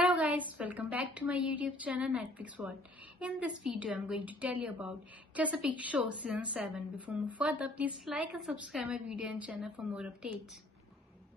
Hello guys, welcome back to my YouTube channel Netflix World. In this video, I'm going to tell you about Chesapeake Shores Season 7. Before move further, please like and subscribe my video and channel for more updates.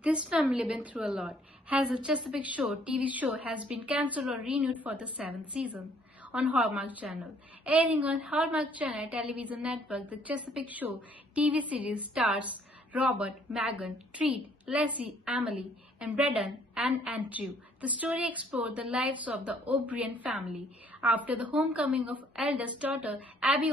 This family been through a lot. Has the Chesapeake Shores TV show has been cancelled or renewed for the 7th season on Hallmark Channel. Airing on Hallmark Channel television network, the Chesapeake Shores TV series stars Robert, Meghan, Treat, Leslie, Emilie, and Braden and Andrew. The story explored the lives of the O'Brien family after the homecoming of eldest daughter Abby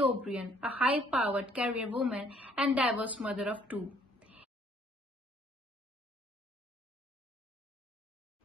O'Brien, a high-powered career woman and divorced mother of two.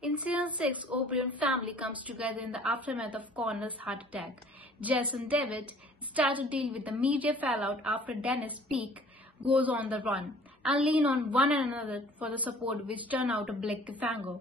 In season 6, O'Brien family comes together in the aftermath of Connor's heart attack. Jess and David start to deal with the media fallout after Dennis Peak goes on the run and lean on one another for the support which turn out a black cliffhanger.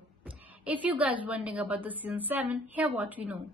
If you guys wondering about the season 7, here what we know.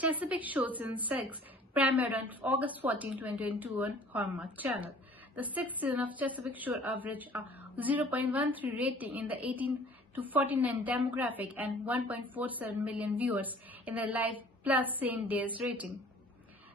Chesapeake Shores season 6 premiered on August 14, 2022 on Hallmark Channel. The sixth season of Chesapeake Shores averaged a 0.13 rating in the 18 to 49 demographic and 1.47 million viewers in the live plus same days rating.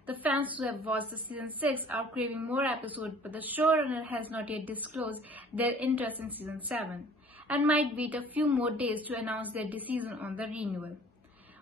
The fans who have watched the season 6 are craving more episodes but the showrunner has not yet disclosed their interest in season 7 and might wait a few more days to announce their decision on the renewal.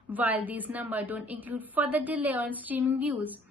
While these numbers don't include further delay on streaming views,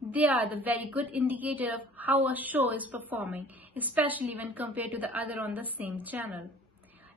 they are the very good indicator of how a show is performing, especially when compared to the other on the same channel.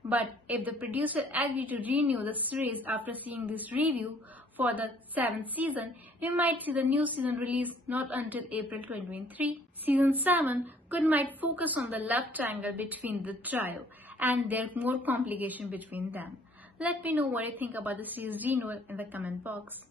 But if the producer agree to renew the series after seeing this review, for the seventh season, we might see the new season released not until April 2023. Season 7 could might focus on the love triangle between the trio and there more complication between them. Let me know what you think about the series renewal in the comment box.